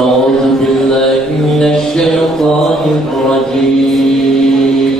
أعوذ بالله من الشيطان الرجيم.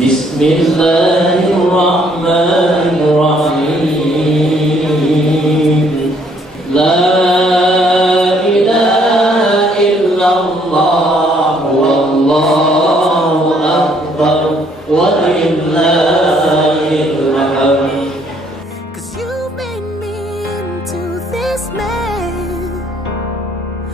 بسم الله الرحمن الرحيم. لا إله إلا الله والله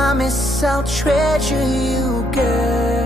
promise I'll treasure you, girl.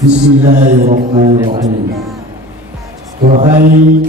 Bismillahirrahmanirrahim. Wahai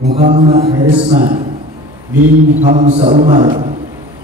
Muhammad Harisman bin Hamzah Umar,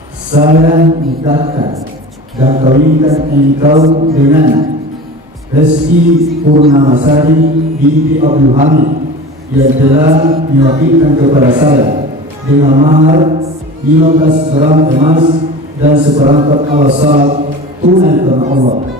saya nikahkan dan kawinkan engkau dengan Reski Purnamasari binti Abdul Hamid yang telah diwakilkan kepada saya dengan mahar 15 gram emas dan seperangkat salat tunai karena Allah.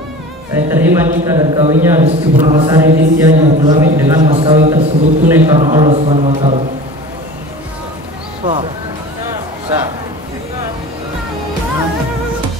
Saya terima nikah dan kawinnya Rizky Purnamasari binti yang Abdul dengan mas kawin tersebut tunai karena Allah Subhanahu wa taala.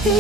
You,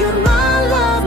you're my love,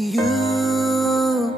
You,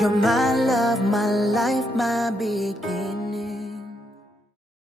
you're my love, my life, my beginning.